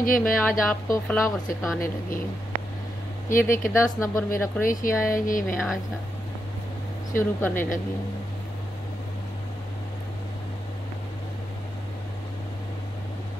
जी, मैं आज आपको फ्लावर सिखाने लगी हूँ। ये देखिए, दस नंबर मेरा क्रोशिया है। ये मैं आज शुरू करने लगी हूँ।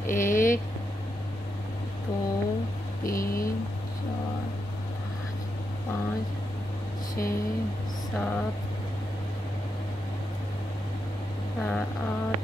एक दो तीन चार पाँच छ सात आठ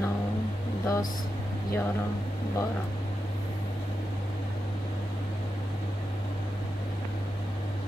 नौ दस ग्यारह बारह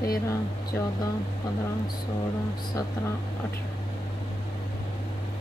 तेरह चौदह, पंद्रह, सोलह, सत्रह, अठारह,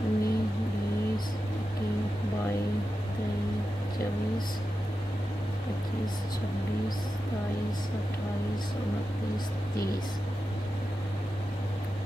उन्नीस, बीस, इक्कीस, बाईस, तेईस, चौबीस, पच्चीस, छब्बीस, सताईस, अट्ठाईस, उनतीस, तीस।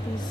तीस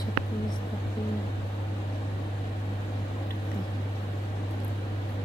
छत्तीस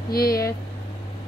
ये है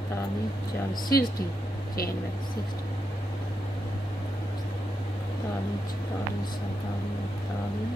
इकतालीस चालीस सिक्सटी चेन में सिक्सटी इकतालीस चौतालीस सैंतालीस, इकतालीस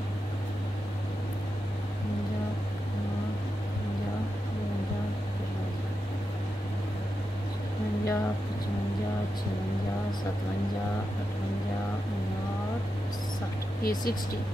छवंजा पचवंजा छवंजा सतवंजा, अठवंजा उनहठ साठ। ये सिक्सटी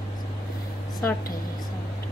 साठ है ये, साठ।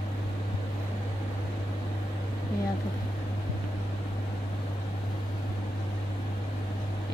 या तो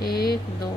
एक, दो। दो,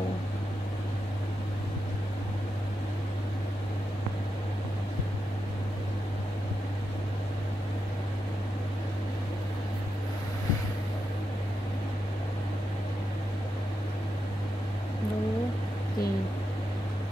तीन।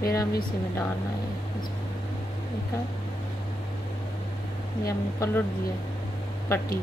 फिर हम इसी में डालना है। ठीक है? ये हमने पलट दिया पट्टी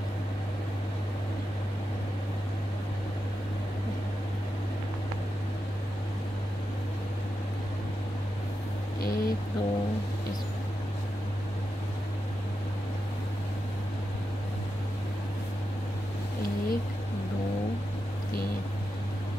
दो इस एक दो तीन।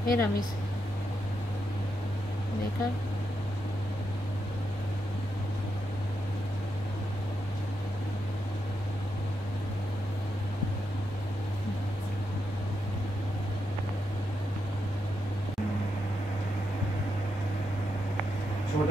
फिर हम इस देखा?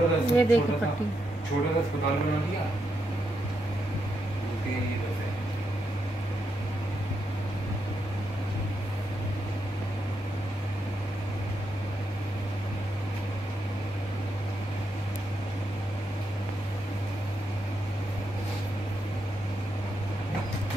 छोटा सा ये देखो पट्टी। छोटा सा अस्पताल बना दिया।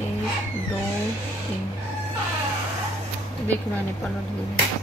एक दो तीन देख मैंने पलट दिया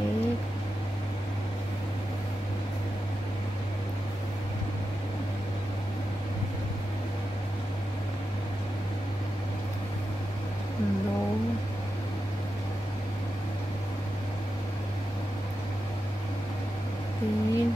एक दो तीन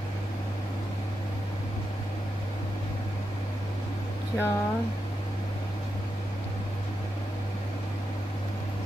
चार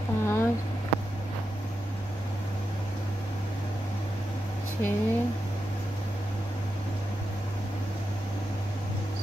पाँच छ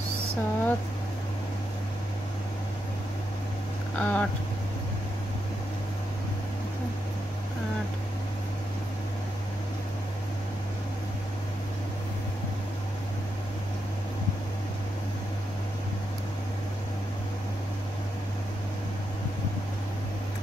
सात आठ आठ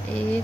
एक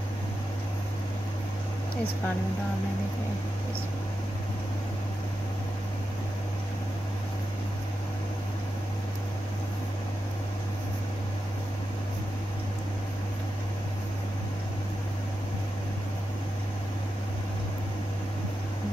इस पानी में डालने देते हैं इस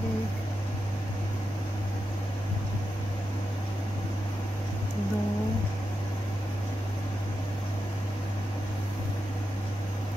देख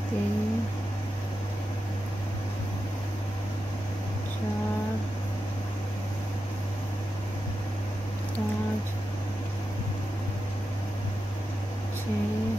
तीन चार पाँच छः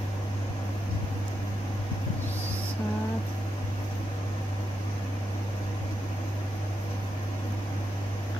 सात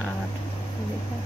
आठ देखा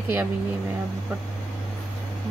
देखिए अभी ये मैं अभी पर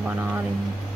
बना रही हूँ।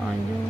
पाँचों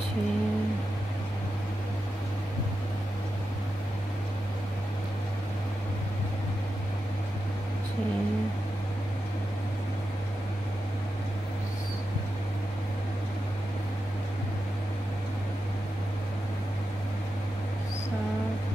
छः छः सात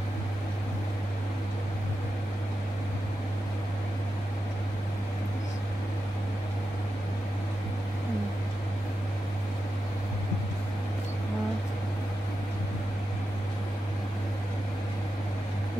सात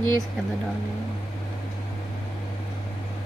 ये इसके अंदर डालने हैं।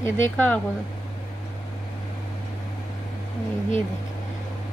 ये देखा आपको? ये ये देखिए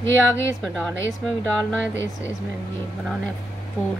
ये आगे इसमें डालना है। इसमें भी डालना है तो इस, इसमें ये बनाना है फूल।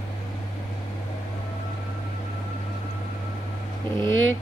एक,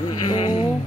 दो,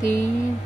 तीन,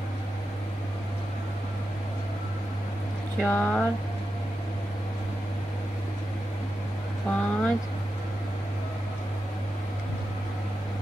चार पाँच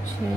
छ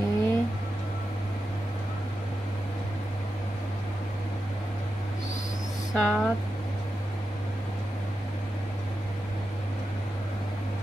सात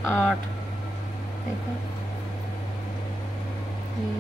आठ। देखो ये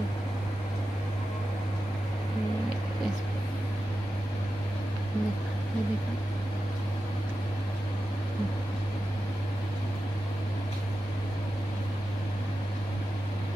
ये इस देखा ये देखा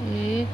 एक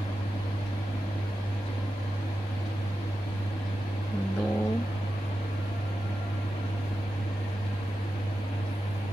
दो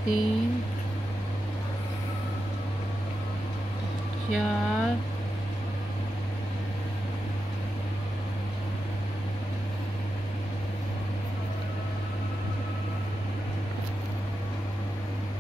तीन चार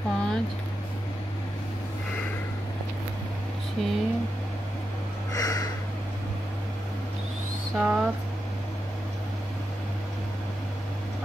पाँच छ सात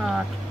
आठ।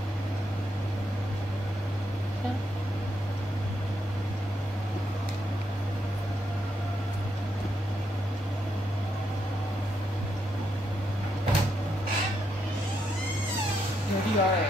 है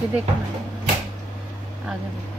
ये देखो आगे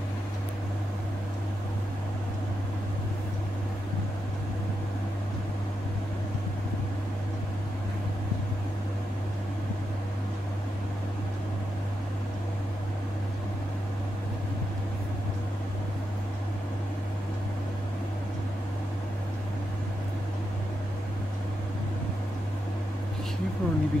देखो शिवरोनी भी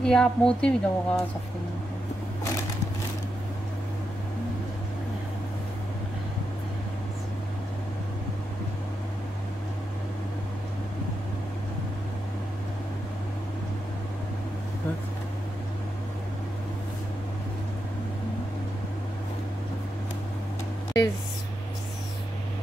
ये आप मोती भी लगा सकते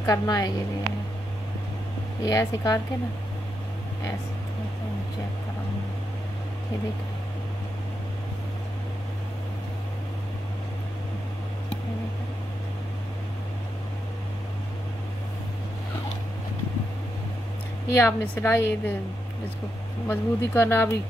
करना है ये ये ऐसे ऐसे करके ना, ऐसे चेक ये देख। ये आपने सिलाई इसको मजबूती करना अभी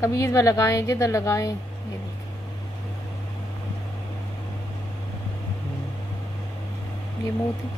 कमीज में लगाएँ जिधर लगाएँ ये देखिए ये मोती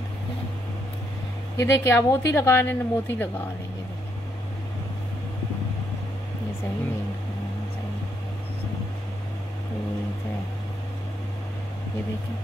ये देखिए आप मोती लगाने ने मोती लगा लेंगे ये देखिए। ये सही नहीं हाँ, पूरी तरह। ये देखिए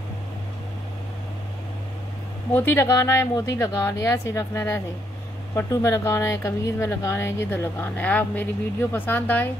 मोती लगाना है मोती लगा लिया ऐसे रखना है ऐसे। पट्टू में लगाना है कमीज में लगाना है जिधर लगाना है। आप मेरी वीडियो पसंद आए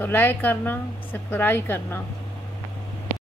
तो लाइक करना सब्सक्राइब करना।